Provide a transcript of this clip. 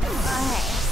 Bye.